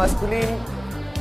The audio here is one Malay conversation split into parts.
maskulin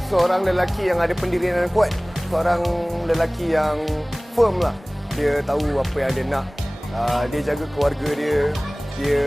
seorang lelaki yang ada pendirian yang kuat seorang lelaki yang firm lah. Dia tahu apa yang dia nak. Uh, dia jaga keluarga dia. Dia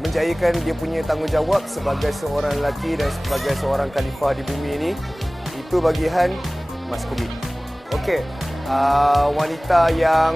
menjayakan dia punya tanggungjawab sebagai seorang lelaki dan sebagai seorang khalifah di bumi ini. Itu bagian maskulin. Okey uh, wanita yang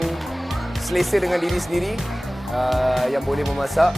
selesa dengan diri sendiri uh, yang boleh memasak.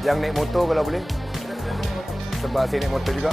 Yang naik motor kalau boleh sebab saya naik motor juga.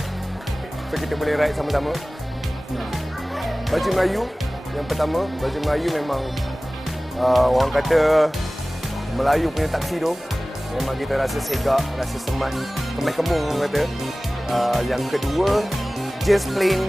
So kita boleh ride sama-sama. Baju Melayu yang pertama. Baju Melayu memang uh, orang kata Melayu punya taksi tu memang kita rasa segak rasa semat kemeh kemung orang kata. Uh, yang kedua just plain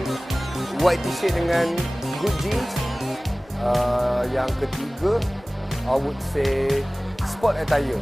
white t-shirt dengan good jeans. Uh, yang ketiga I would say sport attire